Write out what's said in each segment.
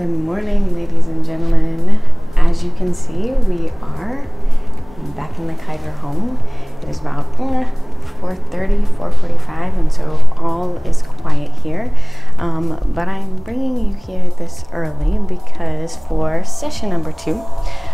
Good morning, ladies and gentlemen. As you can see, we are back in the Kiger home. It is about eh, 4.30, 4.45, and so all is quiet here. Um, but I'm bringing you here this early because for session number two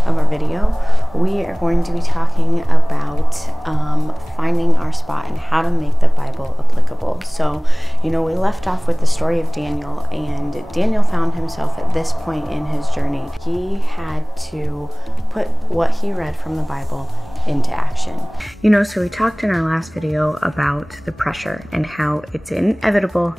of our video, we are going to be talking about um, Um, finding our spot and how to make the Bible applicable. So, you know, we left off with the story of Daniel, and Daniel found himself at this point in his journey. He had to put what he read from the Bible into action. You know, so we talked in our last video about the pressure and how it's inevitable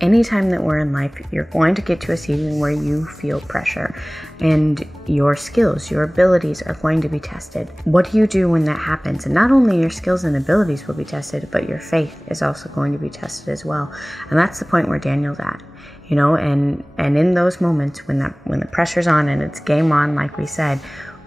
anytime that we're in life, you're going to get to a season where you feel pressure and your skills, your abilities are going to be tested. What do you do when that happens? And not only your skills and abilities will be tested, but your faith is also going to be tested as well. And that's the point where Daniel's at. You know, and and in those moments when that when the pressure's on and it's game on, like we said,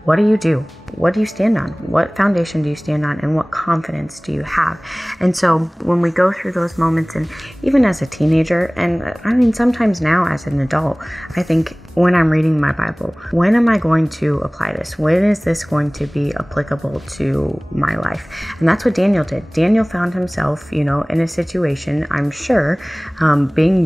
what do you do? What do you stand on? What foundation do you stand on? And what confidence do you have? And so when we go through those moments, and even as a teenager, and I mean, sometimes now as an adult, I think when I'm reading my Bible, when am I going to apply this? When is this going to be applicable to my life? And that's what Daniel did. Daniel found himself, you know, in a situation, I'm sure, um, being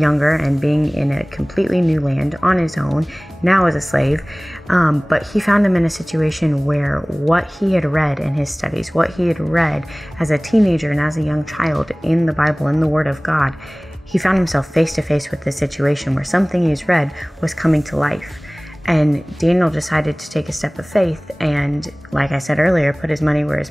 younger and being in a completely new land on his own, now as a slave. Um, but he found him in a situation where what he had read in his studies, what he had read as a teenager and as a young child in the Bible, in the Word of God, he found himself face to face with this situation where something he's read was coming to life. And Daniel decided to take a step of faith and, like I said earlier, put his money where his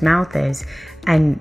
mouth is and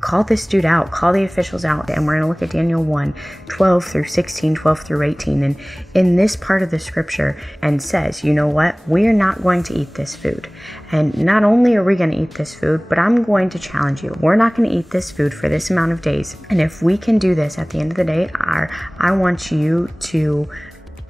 call this dude out, call the officials out, and we're going to look at Daniel 1 12 through 16, 12 through 18. And in this part of the scripture, and says, you know what, we are not going to eat this food. And not only are we going to eat this food, but I'm going to challenge you. We're not going to eat this food for this amount of days. And if we can do this at the end of the day, our, I want you to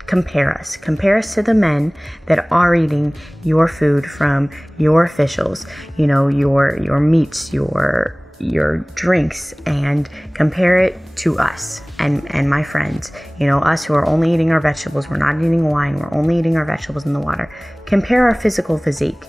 compare us. Compare us to the men that are eating your food from your officials, you know, your your meats, your your drinks and compare it to us and and my friends. You know us who are only eating our vegetables. We're not eating wine. We're only eating our vegetables in the water. Compare our physical physique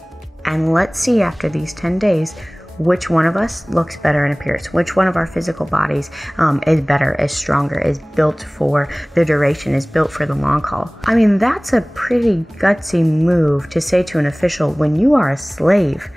and let's see after these 10 days which one of us looks better in appearance which one of our physical bodies um, is better is stronger is built for the duration is built for the long haul. I mean that's a pretty gutsy move to say to an official when you are a slave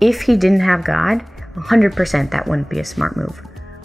if he didn't have god 100% that wouldn't be a smart move.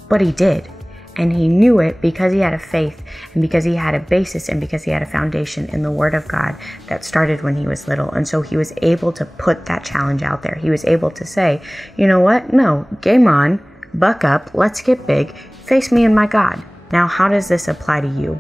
But he did. And he knew it because he had a faith and because he had a basis and because he had a foundation in the Word of God that started when he was little. And so he was able to put that challenge out there. He was able to say, you know what? No, game on, buck up, let's get big, face me and my God. Now, how does this apply to you?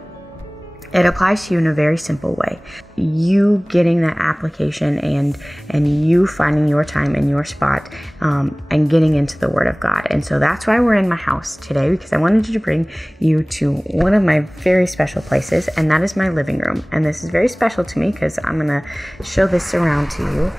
It applies to you in a very simple way. You getting that application and and you finding your time and your spot um, and getting into the word of god. And so that's why we're in my house today because i wanted to bring you to one of my very special places and that is my living room. And this is very special to me because i'm gonna show this around to you.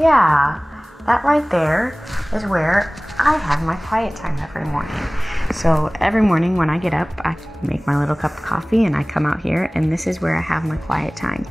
Yeah that right there is where I have my quiet time every morning. So every morning when I get up, I make my little cup of coffee and I come out here, and this is where I have my quiet time.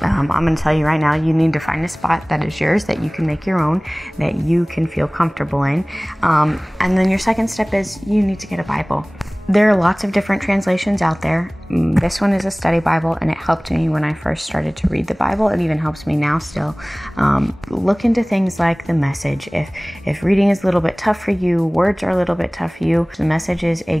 Um, I'm going to tell you right now, you need to find a spot that is yours, that you can make your own, that you can feel comfortable in. Um, and then your second step is you need to get a Bible. There are lots of different translations out there. Mm, this one is a study Bible, and it helped me when I first started to read the Bible. It even helps me now still. Um, look into things like the message. If if reading is a little bit tough for you, words are a little bit tough for you, the message is a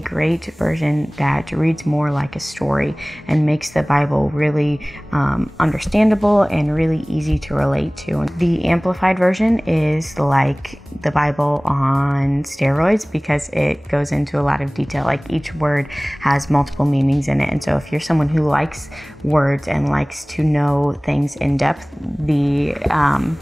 great version that reads more like a story and makes the Bible really um, understandable and really easy to relate to. The amplified version is like the Bible on steroids because it goes into a lot of detail. Like each word has multiple meanings in it. And so if you're someone who likes words and likes to know things in depth, the um,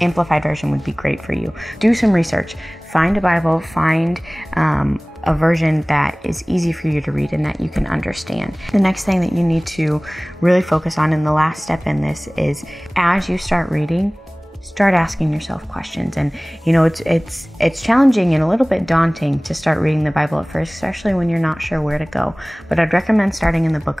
amplified version would be great for you. Do some research. Find a Bible, find um, a version that is easy for you to read and that you can understand. The next thing that you need to really focus on, and the last step in this, is as you start reading, start asking yourself questions. And you know it's it's it's challenging and a little bit daunting to start reading the bible at first especially when you're not sure where to go. But i'd recommend starting in the book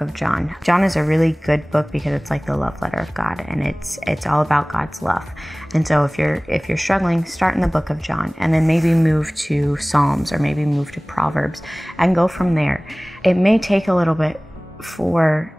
of john. John is a really good book because it's like the love letter of god and it's it's all about god's love. And so if you're if you're struggling start in the book of john and then maybe move to psalms or maybe move to proverbs and go from there. It may take a little bit for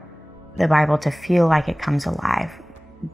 the bible to feel like it comes alive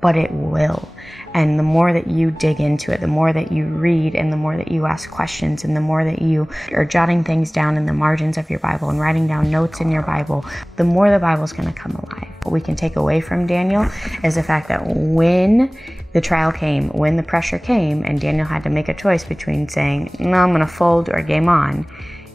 but it will. And the more that you dig into it, the more that you read, and the more that you ask questions, and the more that you are jotting things down in the margins of your Bible and writing down notes in your Bible, the more the Bible's going to come alive. What we can take away from Daniel is the fact that when the trial came, when the pressure came, and Daniel had to make a choice between saying, No, I'm going to fold or game on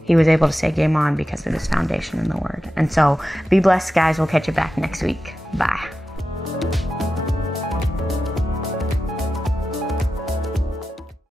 he was able to say game on because of his foundation in the word. And so be blessed, guys. We'll catch you back next week. Bye.